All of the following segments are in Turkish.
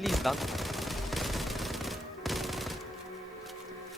Please lan.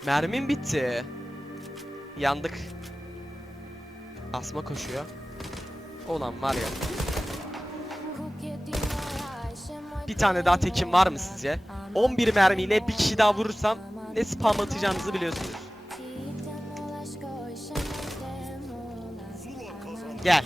Mermim bitti. Yandık. Asma koşuyor. Ulan var ya. Bir tane daha tekim var mı sizce? 11 mermiyle bir kişi daha vurursam ne spam atacağınızı biliyorsunuz. Gel.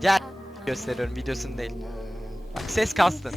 Gel. Gösteriyorum videosunu değil. Bak ses kastın.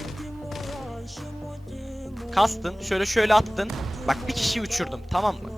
Kastın. Şöyle şöyle attın. Bak bir kişiyi uçurdum tamam mı?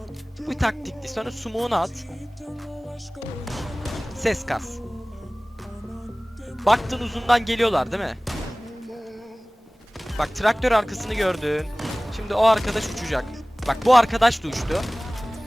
Bu taktikti. Sonra smoke'unu at. Ses kas. Baktın uzundan geliyorlar değil mi? Bak traktör arkasını gördün. Şimdi o arkadaş uçacak. Bak bu arkadaş da uçtu.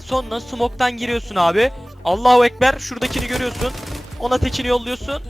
Sonra smoke'tan giriyorsun abi. Allahu Ekber şuradakini görüyorsun. Ona tekini yolluyorsun.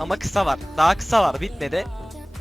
Ama kısa var. Daha kısa var. Bitmedi.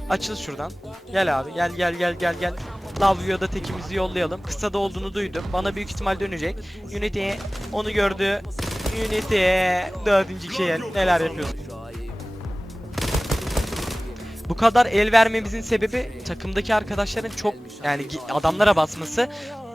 Açıl şuradan. Gel abi. Gel gel gel gel gel. Lavio'da tekimizi yollayalım. Kısada olduğunu duydum. Bana büyük ihtimal dönecek. Unity onu gördü. Unity dördüncü şeye neler yapıyorsun? Bu kadar el vermemizin sebebi takımdaki arkadaşların çok yani adamlara basması.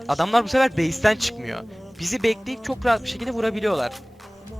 Adamlar bu sefer base'ten çıkmıyor. Bizi bekleyip çok rahat bir şekilde vurabiliyorlar.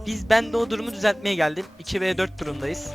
Biz ben de o durumu düzeltmeye geldim. 2v4 durumdayız.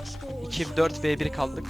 2 4 v1 kaldık.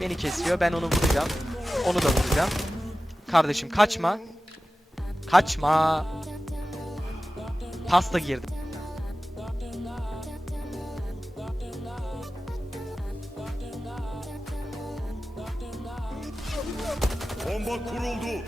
Beni kesiyor. Ben onu vuracağım. Onu da vuracağım. Kardeşim kaçma. Kaçma. Pasta girdim. Bomba kuruldu.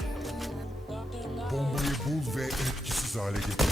Bombayı bul ve etkisiz hale getir.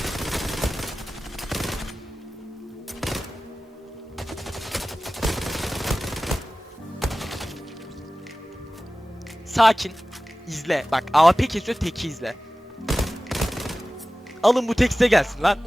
Sakin. İzle. Bak AWP kesiyor teki izle. Alın bu tek size gelsin lan.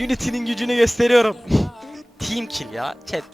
Unity'nin gücünü gösteriyorum. Team kill ya. Chat.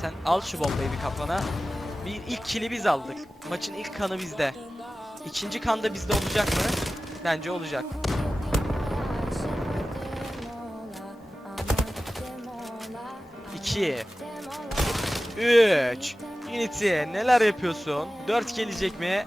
Sen al şu bombayı bir kafana. Bir ilk kill'i biz aldık. Maçın ilk kanı bizde. İkinci kan da bizde olacak mı? Bence olacak. İki. 3 Unity neler yapıyorsun? 4 gelecek mi?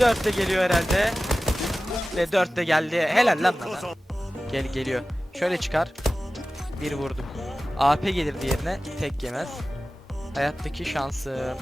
4 de geliyor herhalde. Ve 4 de geldi. Helal lan bana. Gel geliyor. Şöyle çıkar. Bir vurdum. AP gelir diğerine. Tek yemez. Hayattaki şansı.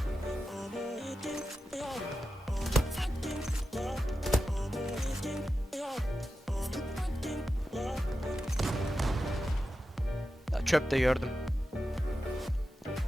Çöp de gördüm.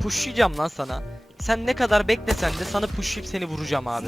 Pushlayacağım lan sana. Sen ne kadar beklesen de sana pushlayıp seni vuracağım abi.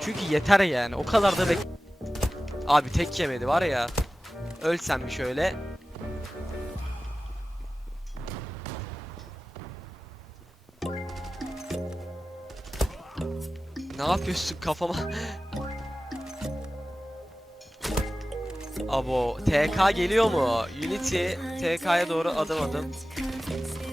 Çünkü yeter yani. O kadar da bek... Abi tek yemedi var ya. Ölsem bir şöyle. Ne yapıyorsun kafama? Abo TK geliyor mu? Unity TK'ya doğru adım adım.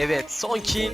Evet son kill.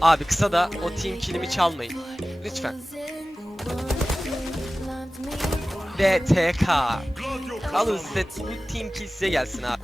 Abi kısa da o team killimi çalmayın. Lütfen. Ve Alın size bu team kill size gelsin abi.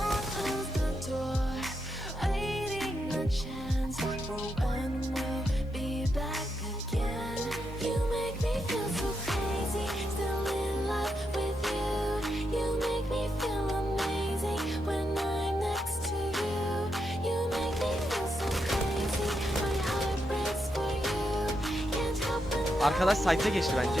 Arkadaş site'e geçti bence.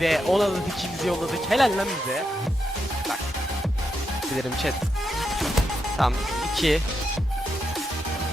Ve olalı ikimizi yolladık. Helal lan bize. Bak. Bilirim chat. Tamam 2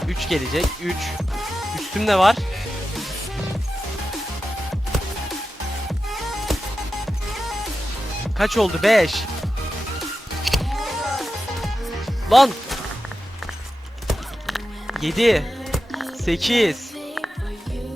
3 gelecek. 3 Üstümde var. Kaç oldu? 5 Lan 7 8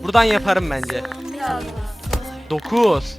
Buradan yaparım bence. 9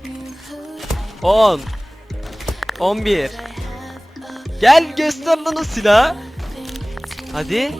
10 11 Gel göster lan o silahı. Hadi.